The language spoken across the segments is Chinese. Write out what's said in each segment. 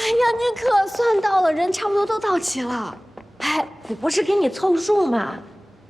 呀，你可算到了，人差不多都到齐了。哎，我不是给你凑数吗？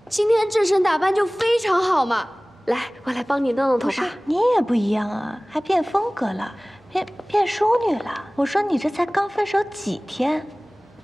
今天这身打扮就非常好嘛。来，我来帮你弄弄头发。你也不一样啊，还变风格了，变变淑女了。我说你这才刚分手几天，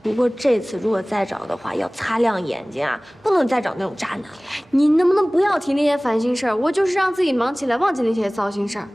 不过这次如果再找的话，要擦亮眼睛啊，不能再找那种渣男了。你能不能不要提那些烦心事儿？我就是让自己忙起来，忘记那些糟心事儿。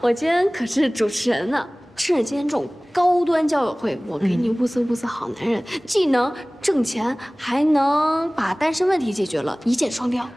我今天可是主持人呢，趁着今天这种高端交友会，我给你物色物色好男人，既能挣钱，还能把单身问题解决了，一箭双雕。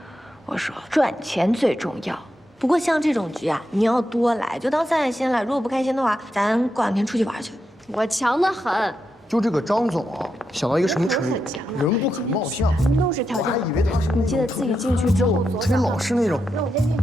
我说赚钱最重要。不过像这种局啊，你要多来，就当散散心了。如果不开心的话，咱过两天出去玩去。我强得很，就这个张总啊，想到一个什么成语？人不可貌相。全都是条件我还以为他是你记得自己进去之后特别老实那种。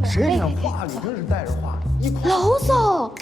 谁这样话里真是带着话，一口老总，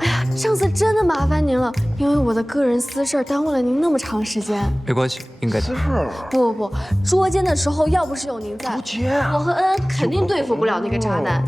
哎呀，上次真的麻烦您了，因为我的个人私事儿耽误了您那么长时间。没关系，应该的。私事儿。不不不，捉奸的时候要不是有您在，捉奸我和恩恩肯定对付不了那个渣男。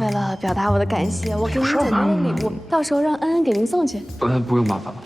为了表达我的感谢，我给您准备了礼物，到时候让恩恩给您送去。恩恩不用麻烦了，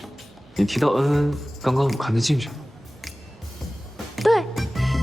你提到恩恩，刚刚我看她进去了。对，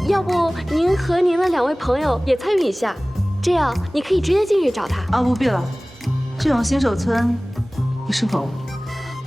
要不您和您的两位朋友也参与一下，这样你可以直接进去找她。啊，不必了，这种新手村不适合我。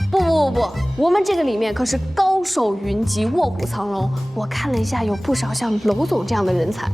不不不不，我们这个里面可是高手云集，卧虎藏龙。我看了一下，有不少像娄总这样的人才。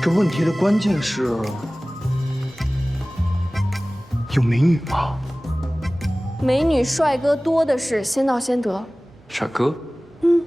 这问题的关键是，有美女吗？美女帅哥多的是，先到先得。帅哥，嗯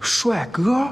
帅哥？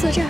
坐这儿，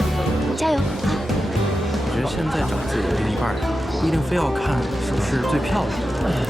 加油！我觉得现在找自己的另一半呀，不一定非要看是不是最漂亮，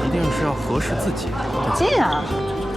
一定是要合适自己，这样，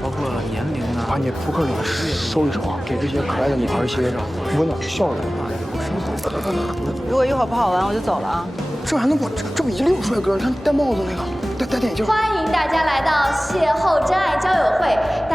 包括年龄啊。把你扑克脸收一收啊，给这些可爱的女孩一些温暖的笑容。如果一会儿不好玩，我就走了啊。这还能管这这么一溜帅哥？你看戴帽子那个，戴戴眼镜。欢迎大家来到邂逅真爱交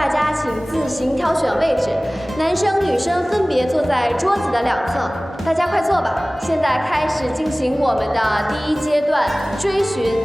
大家请自行挑选位置，男生女生分别坐在桌子的两侧。大家快坐吧，现在开始进行我们的第一阶段追寻。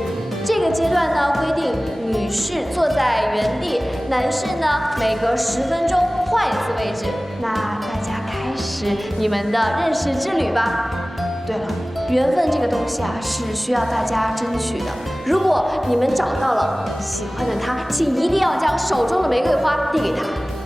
这个阶段呢，规定女士坐在原地，男士呢每隔十分钟换一次位置。那大家开始你们的认识之旅吧。对了，缘分这个东西啊，是需要大家争取的。如果你们找到了喜欢的他，请一定要将手中的玫瑰花递给他。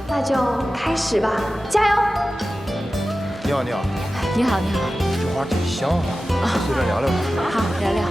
那就开始吧，加油！你好，你好，你好，你好，这花挺香啊，随便聊聊吧。好聊聊。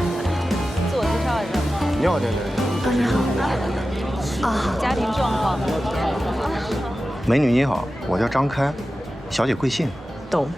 自我介绍一下，你好，你好，你好。你好。啊家庭状况。美女你好，我叫张开，小姐贵姓？董。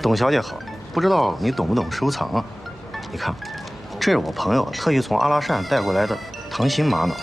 董小姐好，不知道你懂不懂收藏啊？你看，这是我朋友特意从阿拉善带过来的糖心玛瑙，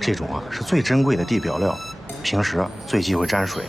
这种啊是最珍贵的地表料，平时啊最忌讳沾水。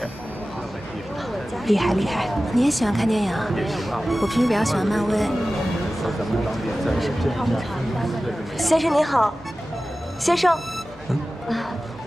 厉害厉害，你也喜欢看电影啊？我平时比较喜欢漫威。先生您好，先生，嗯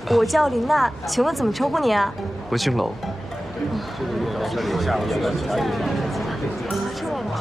我叫林娜，请问怎么称呼您啊？我姓娄，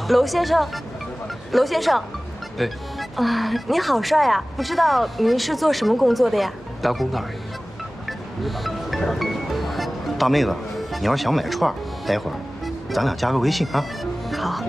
娄先生，娄先生，对，啊，您好帅呀！不知道您是做什么工作的呀？打工的而已。大妹子，你要是想买串儿，待会儿咱俩加个微信啊。好，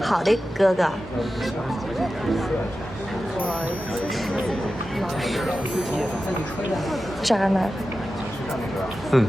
好的，哥哥。渣男。嗯，